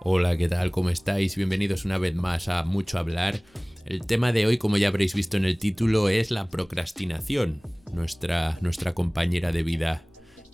Hola, ¿qué tal? ¿Cómo estáis? Bienvenidos una vez más a Mucho Hablar. El tema de hoy, como ya habréis visto en el título, es la procrastinación. Nuestra, nuestra compañera de vida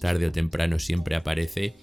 tarde o temprano siempre aparece.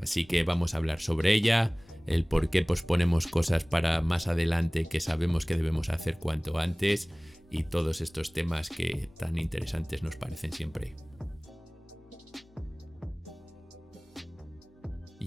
Así que vamos a hablar sobre ella, el por qué posponemos cosas para más adelante que sabemos que debemos hacer cuanto antes y todos estos temas que tan interesantes nos parecen siempre.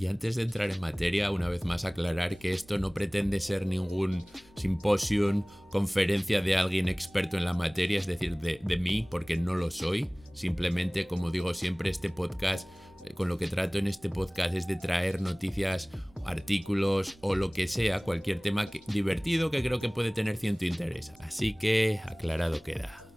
Y antes de entrar en materia, una vez más aclarar que esto no pretende ser ningún simposium, conferencia de alguien experto en la materia, es decir, de, mí, porque no lo soy. Simplemente, como digo siempre, este podcast, eh, con lo que trato en este podcast es de traer noticias, artículos o lo que sea, cualquier tema divertido que creo que puede tener cierto interés. Así que aclarado queda.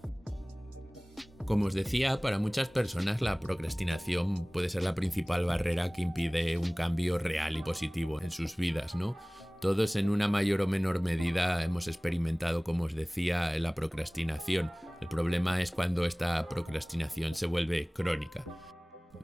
Como os decía, para muchas personas la procrastinación puede ser la principal barrera que impide un cambio real y positivo en sus vidas, ¿no? Todos en una mayor o menor medida hemos experimentado, como os decía, la procrastinación. El problema es cuando esta procrastinación se vuelve crónica.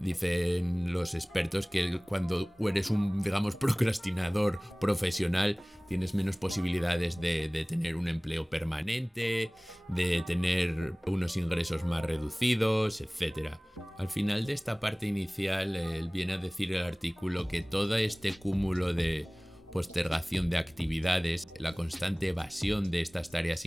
Dicen los expertos que cuando eres un, digamos, procrastinador profesional, tienes menos posibilidades de, tener un empleo permanente, de tener unos ingresos más reducidos, etc. Al final de esta parte inicial, viene a decir el artículo que todo este cúmulo de postergación de actividades, la constante evasión de estas tareas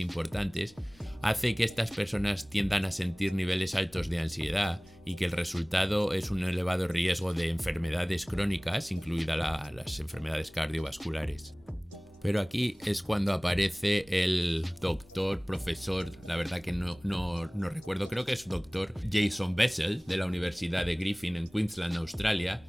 importantes, hace que estas personas tiendan a sentir niveles altos de ansiedad y que el resultado es un elevado riesgo de enfermedades crónicas, incluidas las enfermedades cardiovasculares. Pero aquí es cuando aparece el doctor, profesor, la verdad que no, no, no recuerdo, creo que es doctor Jason Bessel de la Universidad de Griffin en Queensland, Australia,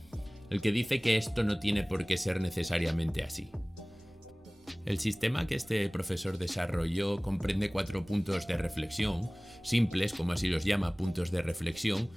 el que dice que esto no tiene por qué ser necesariamente así. El sistema que este profesor desarrolló comprende cuatro puntos de reflexión, simples, como así los llama, puntos de reflexión,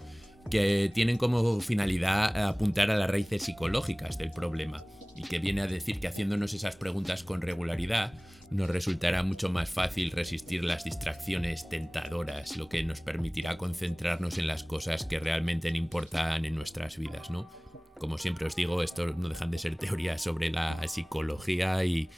que tienen como finalidad apuntar a las raíces psicológicas del problema y que viene a decir que haciéndonos esas preguntas con regularidad nos resultará mucho más fácil resistir las distracciones tentadoras, lo que nos permitirá concentrarnos en las cosas que realmente importan en nuestras vidas, ¿no? Como siempre os digo, esto no dejan de ser teorías sobre la psicología y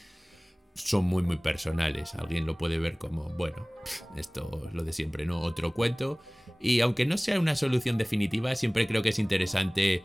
son muy muy personales. Alguien lo puede ver como, bueno, esto es lo de siempre, ¿no? Otro cuento. Y aunque no sea una solución definitiva, siempre creo que es interesante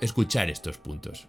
escuchar estos puntos.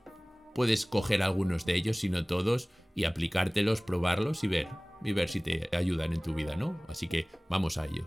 Puedes coger algunos de ellos, si no todos, y aplicártelos, probarlos y ver, y ver si te ayudan en tu vida, ¿no? Así que vamos a ello.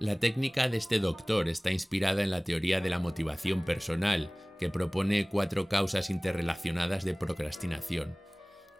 La técnica de este doctor está inspirada en la teoría de la motivación personal, que propone cuatro causas interrelacionadas de procrastinación.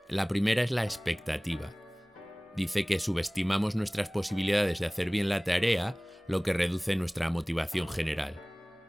La primera es la expectativa. Dice que subestimamos nuestras posibilidades de hacer bien la tarea, lo que reduce nuestra motivación general.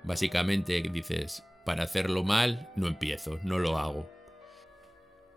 Básicamente dices, para hacerlo mal, no empiezo, no lo hago.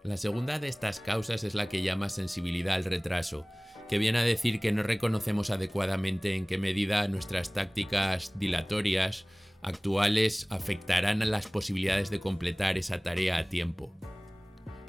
La segunda de estas causas es la que llama sensibilidad al retraso, que viene a decir que no reconocemos adecuadamente en qué medida nuestras tácticas dilatorias actuales afectarán a las posibilidades de completar esa tarea a tiempo.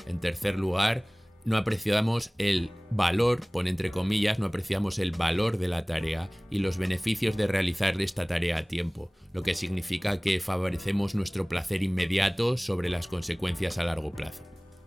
En tercer lugar, no apreciamos el valor, pone entre comillas, no apreciamos el valor de la tarea y los beneficios de realizar esta tarea a tiempo, lo que significa que favorecemos nuestro placer inmediato sobre las consecuencias a largo plazo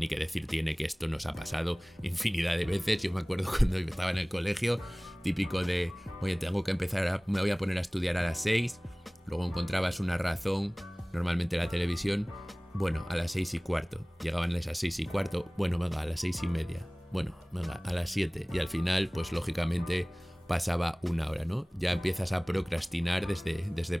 ni que decir tiene que esto nos ha pasado infinidad de veces. Yo me acuerdo cuando estaba en el colegio, típico de, oye, tengo que empezar, me voy a poner a estudiar a las 6, luego encontrabas una razón, normalmente la televisión, bueno, a las 6 y cuarto, llegaban esas 6 y cuarto, bueno, venga, a las 6 y media, bueno, venga, a las 7, y al final, pues lógicamente pasaba una hora, ¿no? Ya empiezas a procrastinar desde, desde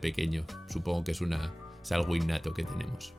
pequeño, supongo que es, una, es algo innato que tenemos.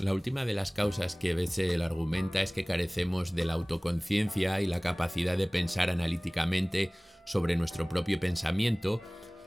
La última de las causas que Bessel argumenta es que carecemos de la autoconciencia y la capacidad de pensar analíticamente sobre nuestro propio pensamiento,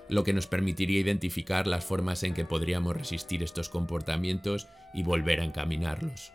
lo que nos permitiría identificar las formas en que podríamos resistir estos comportamientos y volver a encaminarlos.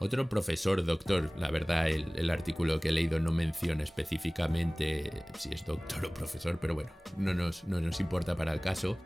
Otro profesor, doctor, la verdad el, artículo que he leído no menciona específicamente si es doctor o profesor, pero bueno, no nos, no nos importa para el caso,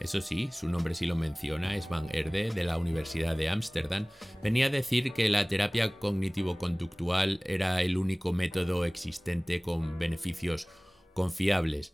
eso sí, su nombre sí lo menciona, es Van Erde de la Universidad de Ámsterdam, venía a decir que la terapia cognitivo-conductual era el único método existente con beneficios confiables.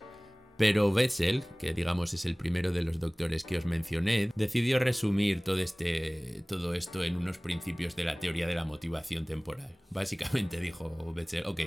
Pero Wetzel, que digamos es el primero de los doctores que os mencioné, decidió resumir todo, este, todo esto en unos principios de la teoría de la motivación temporal. Básicamente dijo Wetzel, ok,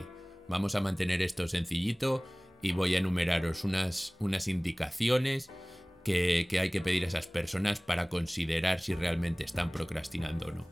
vamos a mantener esto sencillito y voy a enumeraros unas, unas indicaciones que, hay que pedir a esas personas para considerar si realmente están procrastinando o no.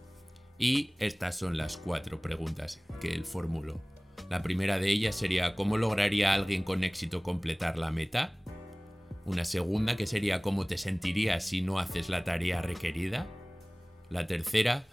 Y estas son las cuatro preguntas que él formuló. La primera de ellas sería ¿cómo lograría alguien con éxito completar la meta? Una segunda que sería ¿cómo te sentirías si no haces la tarea requerida? La tercera,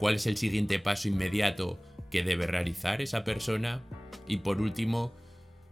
¿cuál es el siguiente paso inmediato que debe realizar esa persona? Y por último,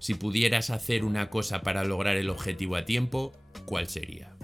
si pudieras hacer una cosa para lograr el objetivo a tiempo, ¿cuál sería?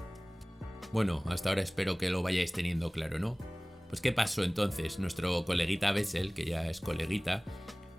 Bueno, hasta ahora espero que lo vayáis teniendo claro, ¿no? Pues ¿qué pasó entonces? Nuestro coleguita Bessel, que ya es coleguita,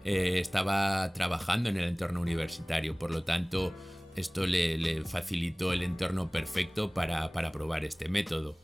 eh, estaba trabajando en el entorno universitario, por lo tanto esto le, facilitó el entorno perfecto para, para probar este método.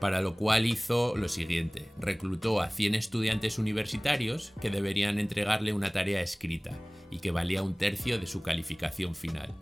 Para lo cual hizo lo siguiente, reclutó a 100 estudiantes universitarios que deberían entregarle una tarea escrita y que valía un tercio de su calificación final.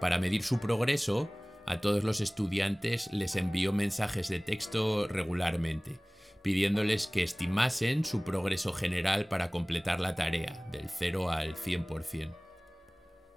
Para medir su progreso, a todos los estudiantes les envió mensajes de texto regularmente, pidiéndoles que estimasen su progreso general para completar la tarea, del 0 al 100%.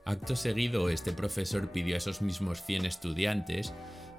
Acto seguido, este profesor pidió a esos mismos 100 estudiantes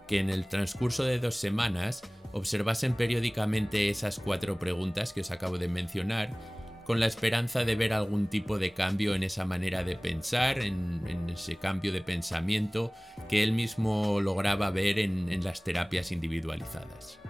que en el transcurso de dos semanas observasen periódicamente esas cuatro preguntas que os acabo de mencionar, con la esperanza de ver algún tipo de cambio en esa manera de pensar, en, ese cambio de pensamiento que él mismo lograba ver en las terapias individualizadas.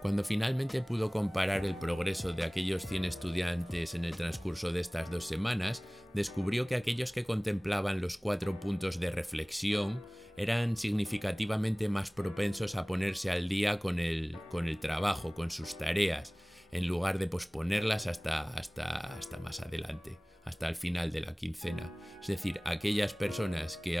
Cuando finalmente pudo comparar el progreso de aquellos 100 estudiantes en el transcurso de estas dos semanas, descubrió que aquellos que contemplaban los cuatro puntos de reflexión eran significativamente más propensos a ponerse al día con el, con el trabajo, con sus tareas, en lugar de posponerlas hasta, hasta, hasta más adelante, hasta el final de la quincena. Es decir, aquellas personas que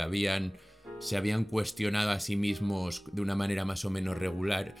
habían, se habían cuestionado a sí mismos de una manera más o menos regular,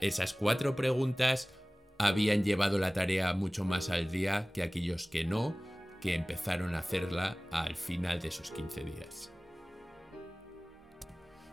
esas cuatro preguntas habían llevado la tarea mucho más al día que aquellos que no, que empezaron a hacerla al final de esos 15 días.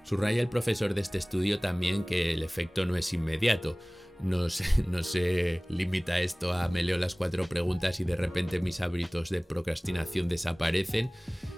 Subraya el profesor de este estudio también que el efecto no es inmediato, no se, limita esto a me leo las cuatro preguntas y de repente mis hábitos de procrastinación desaparecen,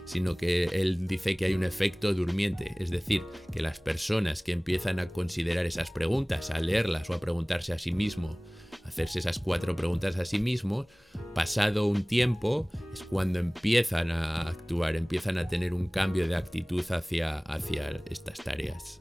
sino que él dice que hay un efecto durmiente, es decir, que las personas que empiezan a considerar esas preguntas, a leerlas o a preguntarse a sí mismo, hacerse esas cuatro preguntas a sí mismo, pasado un tiempo es cuando empiezan a actuar, empiezan a tener un cambio de actitud hacia, hacia estas tareas.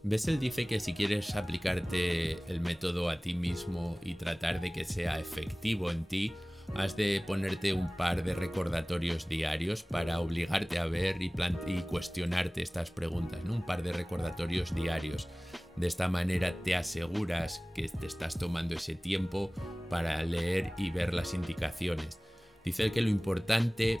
Bessel dice que si quieres aplicarte el método a ti mismo y tratar de que sea efectivo en ti, has de ponerte un par de recordatorios diarios para obligarte a ver y, y cuestionarte estas preguntas, un par de recordatorios diarios. De esta manera te aseguras que te estás tomando ese tiempo para leer y ver las indicaciones. Dice que lo importante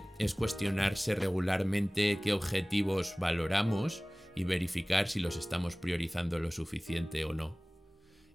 es cuestionarse regularmente qué objetivos valoramos y verificar si los estamos priorizando lo suficiente o no.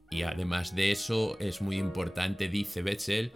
Y además de eso es muy importante, dice Betzel,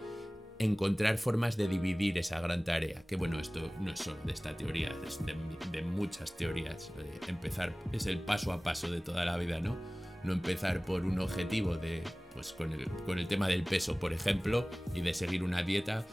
encontrar formas de dividir esa gran tarea. Que bueno, esto no es solo de esta teoría, es de, muchas teorías. Eh, empezar es el paso a paso de toda la vida, ¿no? No empezar por un objetivo de, pues con el, con el tema del peso, por ejemplo, y de seguir una dieta,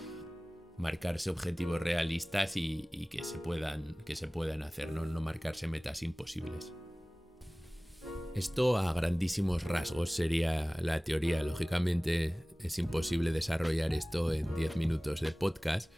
marcarse objetivos realistas y, que, se puedan, que se puedan hacer, ¿no? no marcarse metas imposibles. Esto a grandísimos rasgos sería la teoría. Lógicamente es imposible desarrollar esto en 10 minutos de podcast,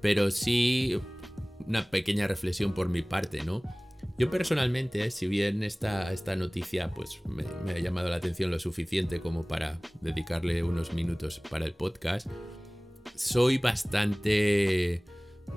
pero sí una pequeña reflexión por mi parte, ¿no? Yo personalmente, si bien esta, esta noticia pues, me, me, ha llamado la atención lo suficiente como para dedicarle unos minutos para el podcast, soy bastante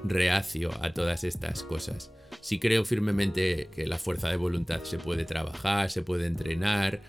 reacio a todas estas cosas. Sí creo firmemente que la fuerza de voluntad se puede trabajar, se puede entrenar,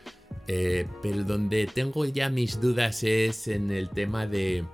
eh, pero donde tengo ya mis dudas es en el tema de...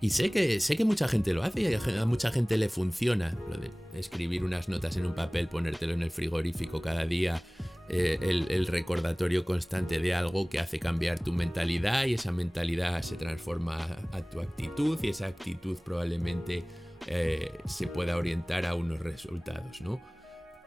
Y sé que, sé que mucha gente lo hace y a mucha gente le funciona. Lo de escribir unas notas en un papel, ponértelo en el frigorífico cada día, eh, el, recordatorio constante de algo que hace cambiar tu mentalidad y esa mentalidad se transforma a tu actitud y esa actitud probablemente eh, se pueda orientar a unos resultados, ¿no?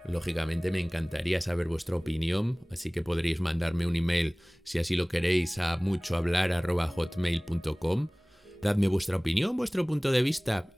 Lógicamente me encantaría saber vuestra opinión, así que podréis mandarme un email si así lo queréis a muchohablar.hotmail.com. Dadme vuestra opinión, vuestro punto de vista.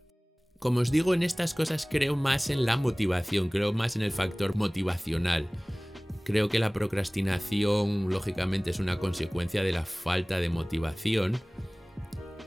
Como os digo, en estas cosas creo más en la motivación, creo más en el factor motivacional. Creo que la procrastinación, lógicamente, es una consecuencia de la falta de motivación.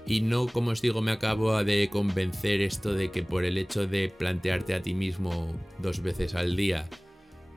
Y no, como os digo, me acabo de convencer esto de que por el hecho de plantearte a ti mismo dos veces al día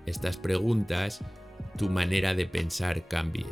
estas preguntas, tu manera de pensar cambie.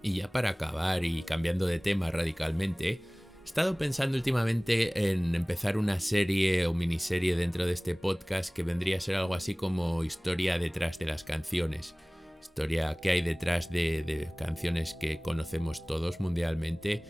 Y ya para acabar y cambiando de tema radicalmente, He estado pensando últimamente en empezar una serie o miniserie dentro de este podcast que vendría a ser algo así como historia detrás de las canciones. Historia que hay detrás de, canciones que conocemos todos mundialmente,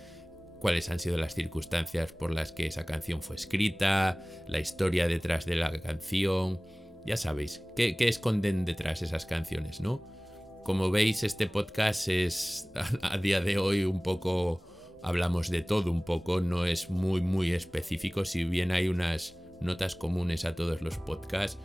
cuáles han sido las circunstancias por las que esa canción fue escrita, la historia detrás de la canción, ya sabéis, qué, esconden detrás esas canciones, ¿no? Como veis, este podcast es a día de hoy un poco hablamos de todo un poco, no es muy muy específico, si bien hay unas notas comunes a todos los podcasts,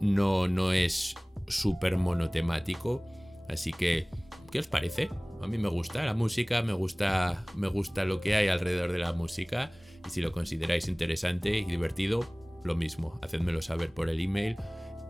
no, no es súper monotemático, así que, ¿qué os parece? A mí me gusta la música, me gusta, me gusta lo que hay alrededor de la música y si lo consideráis interesante y divertido, lo mismo, hacedmelo saber por el email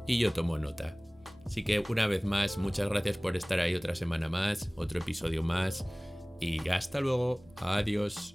y yo tomo nota. Así que una vez más, muchas gracias por estar ahí otra semana más, otro episodio más y hasta luego. Adiós.